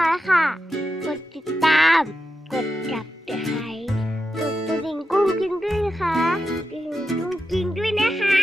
นดี้น้อยค่ะ กดติดตาม กดจับเดือไครกดกระดิ่งกุ้งกิ้งด้วยนะคะกระดิ่งกุ้งกิ้งด้วยนะคะ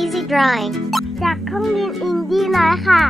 Easy Drawing จากเครื่องบินอินดี้น้อยค่ะ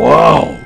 Wow.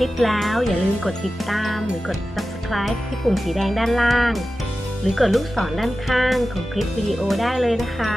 ลิปแล้ว อย่าลืมกดติดตามหรือกด subscribe ที่ปุ่มสีแดงด้านล่าง หรือกดลูกศรด้านข้างของคลิปวิดีโอได้เลยนะคะ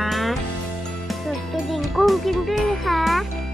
กดกระดิ่งกุ้งกิ้งด้วยนะคะ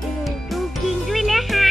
ะดิงกุ้งกิ้งด้วยนะคะ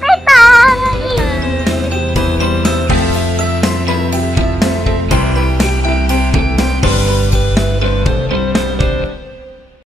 ไปต่อ